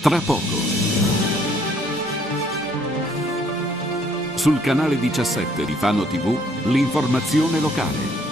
tra poco. Sul canale 17 di Fano TV, l'informazione locale.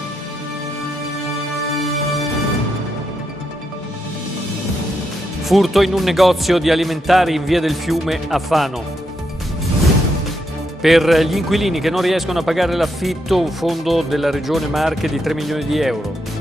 Furto in un negozio di alimentari in via del fiume a Fano. Per gli inquilini che non riescono a pagare l'affitto, un fondo della regione Marche di 3 milioni di euro.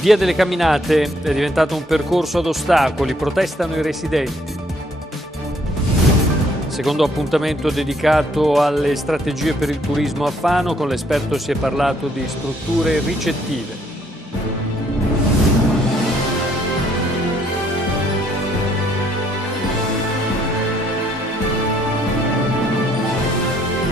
Via delle Camminate è diventato un percorso ad ostacoli, protestano i residenti. Secondo appuntamento dedicato alle strategie per il turismo a Fano, con l'esperto si è parlato di strutture ricettive.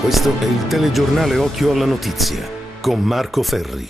Questo è il telegiornale Occhio alla Notizia con Marco Ferri.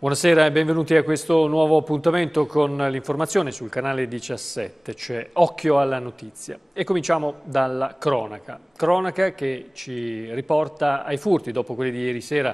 Buonasera e benvenuti a questo nuovo appuntamento con l'informazione sul canale 17, cioè Occhio alla Notizia. E cominciamo dalla cronaca. Cronaca che ci riporta ai furti dopo quelli di ieri sera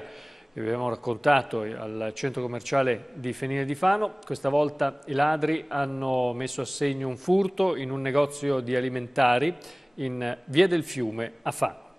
che abbiamo raccontato al centro commerciale di Fenine di Fano. Questa volta i ladri hanno messo a segno un furto in un negozio di alimentari in Via del Fiume a Fano.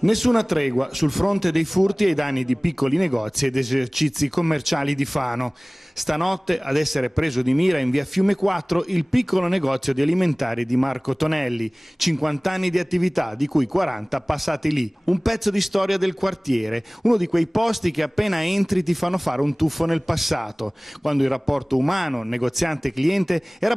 Nessuna tregua sul fronte dei furti ai danni di piccoli negozi ed esercizi commerciali di Fano. Stanotte ad essere preso di mira in via Fiume 4 il piccolo negozio di alimentari di Marco Tonelli. 50 anni di attività, di cui 40 passati lì. Un pezzo di storia del quartiere, uno di quei posti che appena entri ti fanno fare un tuffo nel passato, quando il rapporto umano, negoziante-cliente, era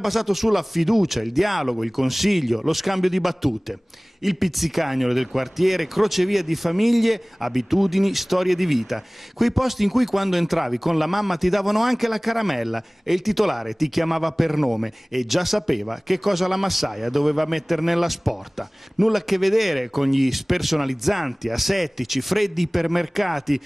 basato sulla fiducia, il dialogo, il consiglio, lo scambio di battute il pizzicagnolo del quartiere, crocevia di famiglie, abitudini, storie di vita. Quei posti in cui quando entravi con la mamma ti davano anche la caramella e il titolare ti chiamava per nome e già sapeva che cosa la massaia doveva mettere nella sporta. Nulla a che vedere con gli spersonalizzanti, asettici, freddi ipermercati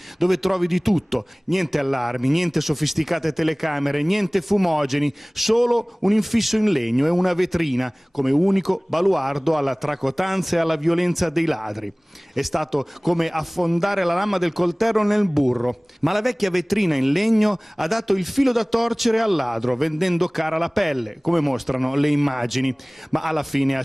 dove trovi di tutto. Niente allarmi, niente sofisticate telecamere, niente fumogeni, solo un infisso in legno e una vetrina come unico baluardo alla tracotanza e alla violenza dei ladri. È stato come affondare la lama del coltello nel burro, ma la vecchia vetrina in legno ha dato il filo da torcere al ladro, vendendo cara la pelle, come mostrano le immagini. Ma alla fine ha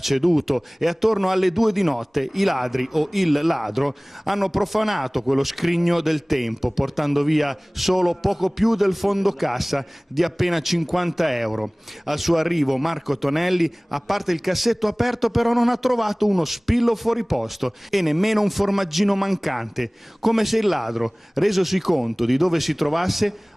ceduto e attorno alle due di notte i ladri o il ladro hanno profanato quello scrigno del tempo, portando via solo poco più del fondo cassa di appena 50 euro. Al suo arrivo Marco Tonelli, a parte il cassetto aperto, però non ha trovato uno spillo fuori posto e nemmeno un formaggino mancante, come se il ladro, resosi conto di dove si trovasse,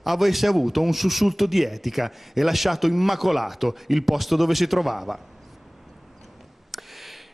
avesse avuto un sussulto di etica e lasciato immacolato il posto dove si trovava.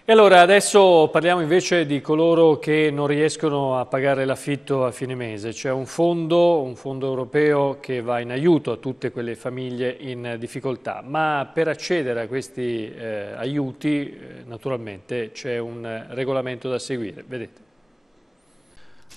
E allora adesso parliamo invece di coloro che non riescono a pagare l'affitto a fine mese. C'è un fondo, un fondo europeo che va in aiuto a tutte quelle famiglie in difficoltà, ma per accedere a questi eh, aiuti eh, naturalmente c'è un regolamento da seguire. Vedete.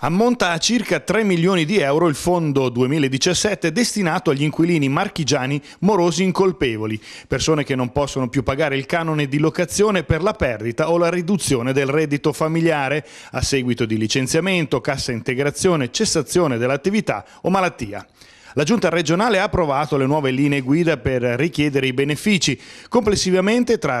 Ammonta a circa 3 milioni di euro il fondo 2017 destinato agli inquilini marchigiani morosi incolpevoli, persone che non possono più pagare il canone di locazione per la perdita o la riduzione del reddito familiare a seguito di licenziamento, cassa integrazione, cessazione dell'attività o malattia. La Giunta regionale ha approvato le nuove linee guida per richiedere i benefici. Complessivamente, tra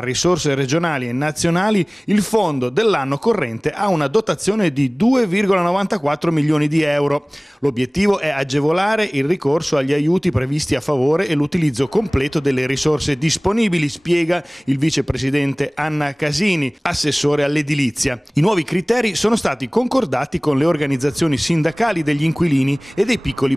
risorse regionali e nazionali, il fondo dell'anno corrente ha una dotazione di 2,94 milioni di euro. L'obiettivo è agevolare il ricorso agli aiuti previsti a favore e l'utilizzo completo delle risorse disponibili, spiega il vicepresidente Anna Casini, assessore all'edilizia. I nuovi criteri sono stati concordati con le organizzazioni sindacali degli inquilini e dei piccoli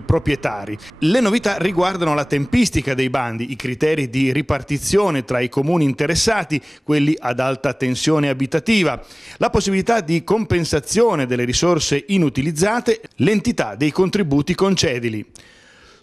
proprietari. Le novità riguardano la tempistica dei bandi, i criteri di ripartizione tra i comuni interessati, quelli ad alta tensione abitativa, la possibilità di compensazione delle risorse inutilizzate, l'entità dei contributi concedili.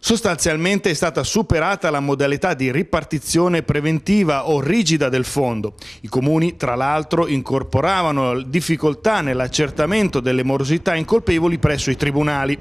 Sostanzialmente è stata superata la modalità di ripartizione preventiva o rigida del fondo. I comuni, tra l'altro, incorporavano difficoltà nell'accertamento delle morosità incolpevoli presso i tribunali.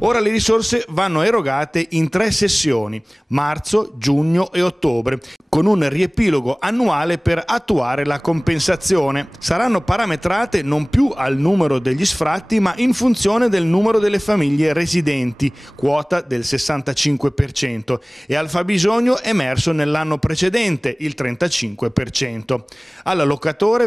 Ora le risorse vanno erogate in tre sessioni, marzo, giugno e ottobre, con un riepilogo annuale per attuare la compensazione. Saranno parametrate non più al numero degli sfratti ma in funzione del numero delle famiglie residenti, quota del 65%, e al fabbisogno emerso nell'anno precedente, il 35%. Al locatore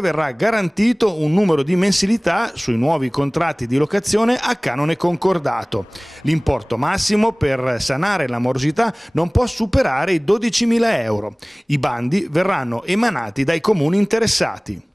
verrà garantito un numero di mensilità sui nuovi contratti di locazione a canone concordato. L'importo massimo per sanare la morosità non può superare i 12.000 euro. I bandi verranno emanati dai comuni interessati.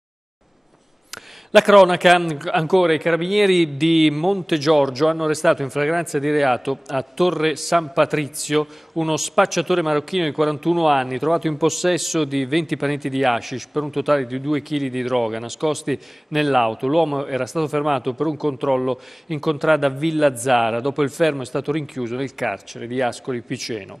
La cronaca, ancora i carabinieri di Monte Giorgio hanno arrestato in flagranza di reato a Torre San Patrizio uno spacciatore marocchino di 41 anni trovato in possesso di 20 paneti di hashish per un totale di 2 kg di droga nascosti nell'auto. L'uomo era stato fermato per un controllo in contrada Villa Zara. Dopo il fermo è stato rinchiuso nel carcere di Ascoli Piceno.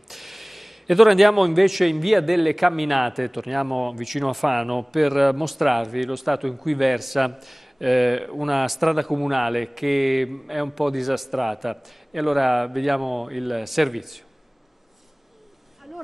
Ed ora andiamo invece in via delle camminate, torniamo vicino a Fano, per mostrarvi lo stato in cui versa eh, una strada comunale che è un po' disastrata. E allora vediamo il servizio.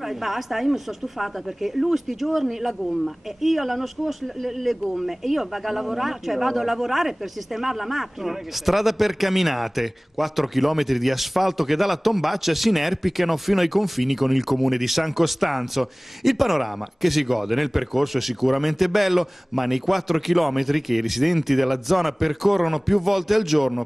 Allora basta, io mi sono stufata perché lui sti giorni la gomma e io l'anno scorso le, le, gomme e io vado a lavorare, cioè vado a lavorare per sistemare la macchina. Strada per camminate, 4 km di asfalto che dalla Tombaccia si inerpicano fino ai confini con il comune di San Costanzo. Il panorama che si gode nel percorso è sicuramente bello, ma nei 4 km che i residenti della zona percorrono più volte al giorno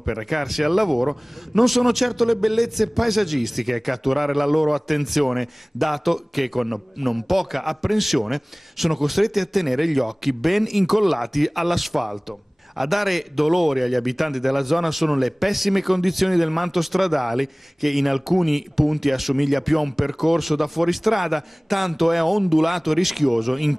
per recarsi al lavoro non sono certo le bellezze paesaggistiche a catturare la loro attenzione, dato dato che con non poca apprensione sono costretti a tenere gli occhi ben incollati all'asfalto. A dare dolore agli abitanti della zona sono le pessime condizioni del manto stradale che in alcuni punti assomiglia più a un percorso da fuoristrada, tanto è ondulato e rischioso in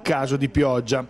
caso di pioggia.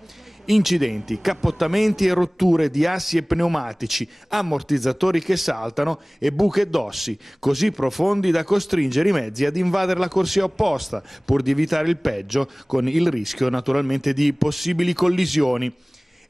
Incidenti, cappottamenti e rotture di assi e pneumatici, ammortizzatori che saltano e buche d'ossi, così profondi da costringere i mezzi ad invadere la corsia opposta, pur di evitare il peggio, con il rischio naturalmente di possibili collisioni.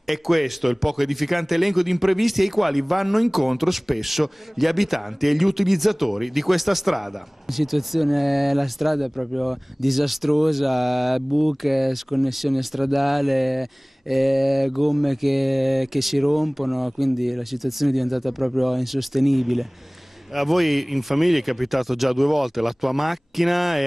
È questo il poco edificante elenco di imprevisti ai quali vanno incontro spesso gli abitanti e gli utilizzatori di questa strada. La situazione, la strada è proprio disastrosa, buche, sconnessione stradale, eh, gomme che, che si rompono, quindi la situazione è diventata proprio insostenibile. A voi in famiglia è capitato già due volte la tua macchina e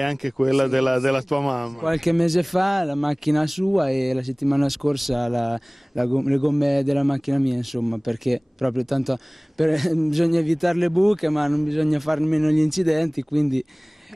anche quella sì, della, sì. della, tua mamma. Qualche mese fa la macchina sua e la settimana scorsa la, la, le gomme della macchina mia, insomma, perché proprio tanto per, bisogna evitare le buche ma non bisogna fare nemmeno gli incidenti, quindi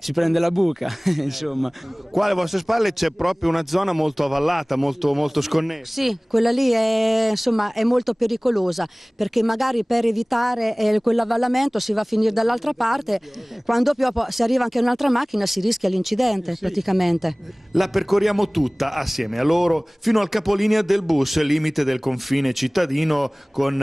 si prende la buca, insomma. Qua alle vostre spalle c'è proprio una zona molto avvallata, molto, molto sconnessa. Sì, quella lì è, insomma, è molto pericolosa perché magari per evitare eh, quell'avvallamento si va a finire dall'altra parte, quando più si arriva anche un'altra macchina si rischia l'incidente praticamente. La percorriamo tutta assieme a loro fino al capolinea del bus, limite del confine cittadino con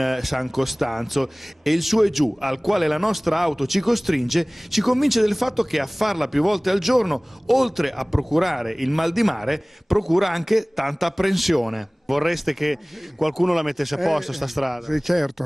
eh, San Costanzo e il su e giù al quale la nostra auto ci costringe ci convince del fatto che a farla più volte al giorno, oltre a procurare il mal di mare, procura anche tanta apprensione. Vorreste che qualcuno la mettesse a posto, eh, sta strada? Sì, certo.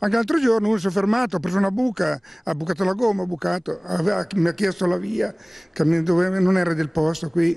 Anche l'altro giorno uno si è fermato, ha preso una buca, ha bucato la gomma, ha bucato, aveva, mi ha chiesto la via, dove non era del posto qui.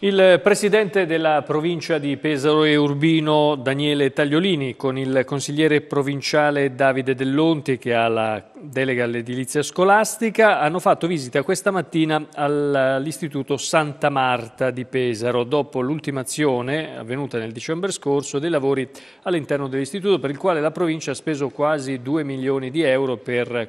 Il presidente della provincia di Pesaro e Urbino, Daniele Tagliolini, con il consigliere provinciale Davide Dell'Onti, che ha la delega all'edilizia scolastica, hanno fatto visita questa mattina all'Istituto Santa Marta di Pesaro, dopo l'ultimazione avvenuta nel dicembre scorso dei lavori all'interno dell'istituto, per il quale la provincia ha speso quasi 2 milioni di euro per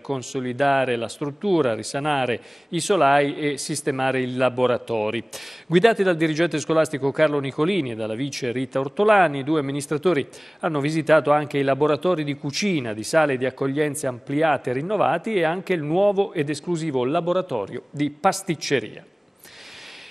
consolidare la struttura, risanare i solai e sistemare i laboratori. Guidati dal dirigente scolastico Carlo Nicolini e dalla vice Rita Ortolani, i due amministratori hanno visitato anche i laboratori di cucina, di sale di accoglienza ampliate e rinnovati e anche il nuovo ed esclusivo laboratorio di pasticceria.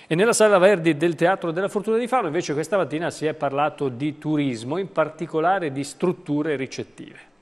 E nella sala Verdi del Teatro della Fortuna di Fano invece questa mattina si è parlato di turismo, in particolare di strutture ricettive.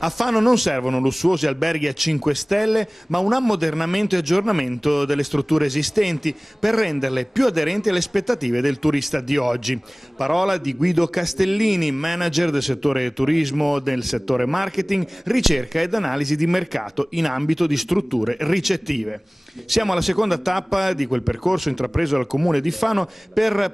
A Fano non servono lussuosi alberghi a 5 stelle, ma un ammodernamento e aggiornamento delle strutture esistenti per renderle più aderenti alle aspettative del turista di oggi. Parola di Guido Castellini, manager del settore turismo, del settore marketing, ricerca ed analisi di mercato in ambito di strutture ricettive. Siamo alla seconda tappa di quel percorso intrapreso dal Comune di Fano per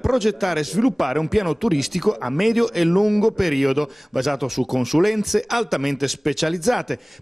progettare e sviluppare un piano turistico a medio e lungo periodo basato su consulenze altamente specializzate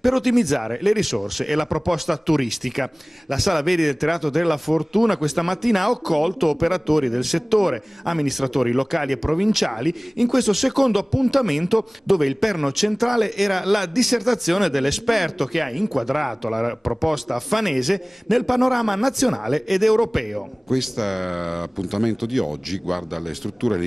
per ottimizzare le risorse e la proposta turistica. La Sala Vedi del Teatro della Fortuna questa mattina ha accolto operatori del settore, amministratori locali e provinciali in questo secondo appuntamento dove il perno centrale era la dissertazione dell'esperto che ha inquadrato la proposta fanese nel panorama nazionale ed europeo. Questo appuntamento di oggi guarda le strutture e le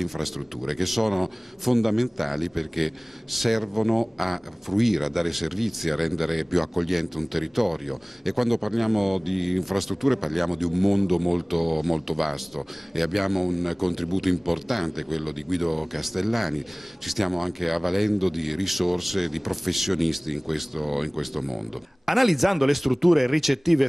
infrastrutture che sono fondamentali perché servono a fruire, a dare servizi, a rendere più accogliente un territorio e quando parliamo di infrastrutture parliamo di un mondo molto, molto vasto e abbiamo un contributo importante, quello di Guido Castellani, ci stiamo anche avvalendo di risorse, di professionisti in questo, in questo mondo. Analizzando le strutture ricettive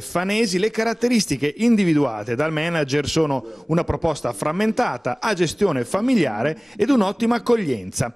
fanesi, le caratteristiche individuate dal manager sono una proposta frammentata, a gestione familiare ed un'ottima accoglienza.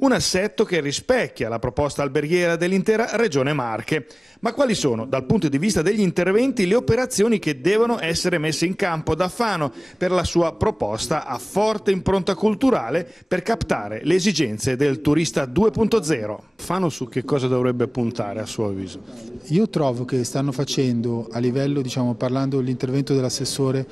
Un assetto che rispecchia la proposta alberghiera dell'intera Regione Marche. Ma quali sono, dal punto di vista degli interventi, le operazioni che devono essere messe in campo da Fano per la sua proposta a forte impronta culturale per captare le esigenze del turista 2.0? Fano su che cosa dovrebbe puntare a suo avviso? Io trovo che stanno facendo a livello, diciamo, parlando dell'intervento dell'assessore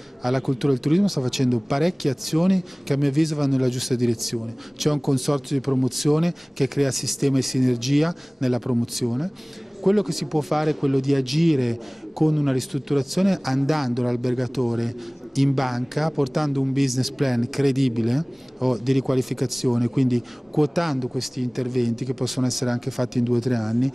alla cultura e al turismo, sta facendo parecchie azioni che a mio avviso vanno nella giusta direzione. C'è un consorzio di promozione che crea sistema e sinergia nella promozione quello che si può fare è quello di agire con una ristrutturazione andando all'albergatore in banca portando un business plan credibile o di riqualificazione, quindi quotando questi interventi che possono essere anche fatti in due o tre anni,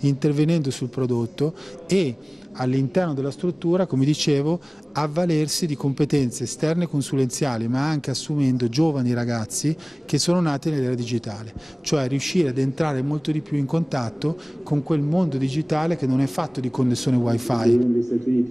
intervenendo sul prodotto e all'interno della struttura, come dicevo, avvalersi di competenze esterne consulenziali, ma anche assumendo giovani ragazzi che sono nati nell'era digitale, cioè riuscire ad entrare molto di più in contatto con quel mondo digitale che non è fatto di connessione wifi.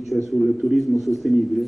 Cioè sul turismo sostenibile.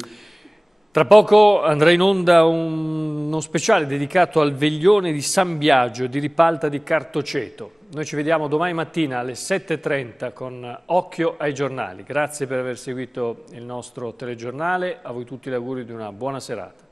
Tra poco andrà in onda uno speciale dedicato al veglione di San Biagio di Ripalta di Cartoceto. Noi ci vediamo domani mattina alle 7.30 con Occhio ai giornali. Grazie per aver seguito il nostro telegiornale, a voi tutti gli auguri di una buona serata.